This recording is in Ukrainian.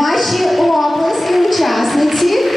Ваші обласні учасниці.